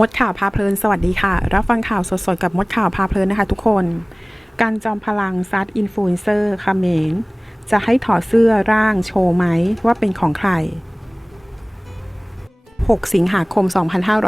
มดข่าวพาเพลิน สวัสดีค่ะ รับฟังข่าวสดๆ กับมดข่าวพาเพลินนะคะทุกคน การจอมพลังซัดอินฟลูเอนเซอร์คาเมนจะให้ถอดเสื้อร่างโชว์ไหมว่าเป็นของใคร 6 สิงหาคม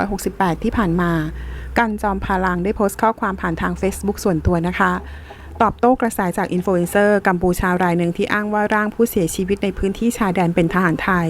2568 ที่ผ่านมา กันจอมพลังได้โพสต์ข้อความผ่านทาง Facebook ส่วนตัวนะคะ ตอบโต้กระแสจากอินฟลูเอนเซอร์กัมพูชารายหนึ่งที่อ้างว่าร่างผู้เสียชีวิตในพื้นที่ชายแดนเป็นทหารไทย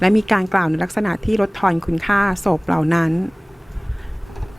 และมีการกล่าวในลักษณะที่ลดทอนคุณค่าศพเหล่านั้น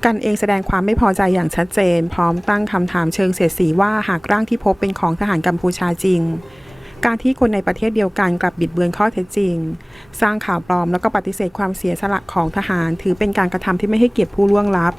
กันเองแสดงความไม่พอใจอย่างชัดเจน พร้อมตั้งคำถามเชิงเสียดสีว่าหากร่างที่พบเป็นของทหารกัมพูชาจริง การที่คนในประเทศเดียวกันกลับบิดเบือนข้อเท็จจริง สร้างข่าวปลอมแล้วก็ปฏิเสธความเสียสละของทหาร ถือเป็นการกระทำที่ไม่ให้เกียรติผู้ล่วงลับ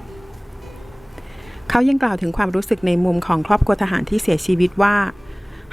เขายังกล่าวถึงความรู้สึกในมุมของครอบครัวทหารที่เสียชีวิตว่า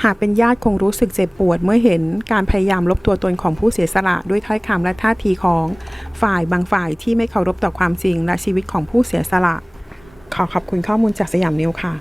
หากเป็นญาติคงรู้สึกเจ็บปวดเมื่อเห็นการพยายามลบตัวตนของผู้เสียสละด้วยถ้อยคำและท่าทีของฝ่ายบางฝ่ายที่ไม่เคารพต่อความจริงและชีวิตของผู้เสียสละ ขอขอบคุณข้อมูลจากสยามนิวค่ะ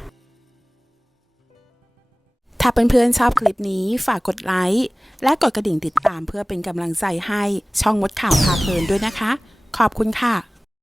ถ้าเพื่อนๆชอบคลิปนี้ฝากกดไลค์และกดกระดิ่งติดตามเพื่อเป็นกำลังใจให้ช่องมดข่าวพาเพลินด้วยนะคะ ขอบคุณค่ะ